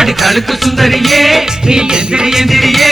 அடி கழுத்து சுந்தரியே நீ எந்திரி எந்திரியே.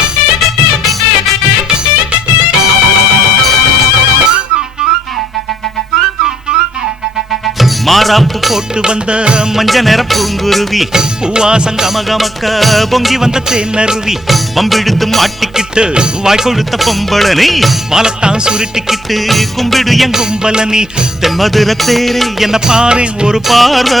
மாறாப்பு போட்டு வந்த மஞ்ச நிற பூங்குருவி பூவாசம் கமகமக்க பொங்கி வந்த தேனருவி வம்பிழுத்து மாட்டிக்கிட்டு வாய் கொழுத்த பொம்பளனி வாழத்தான் சுருட்டிக்கிட்டு கும்பிடு என் கும்பலனி. தென்மதுர தேரு என்ன பாரு ஒரு பார்வை.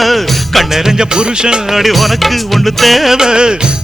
கண்ணறிஞ்ச புருஷன் அடி உனக்கு ஒண்ணு தேவை.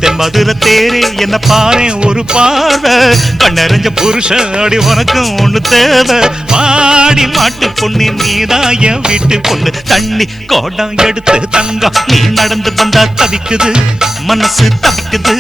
தென்மதுர தேரு என்ன பாரு ஒரு பார்வை. கண்ணறிஞ்ச புருஷன் அடி உனக்கு ஒண்ணு தேவை. பாடி மாட்டு பொண்ணு நீதாய வீட்டு பொண்ணு. தண்ணி கோடம் எடுத்து தங்கம். நீ நடந்து வந்தா தவிக்குது மனசு தவிக்குது.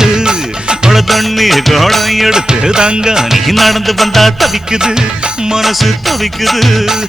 கொட தண்ணி கோடம் எடுத்து தங்கம். நீ நடந்து வந்தா தவிக்குது மனசு தவிக்குது.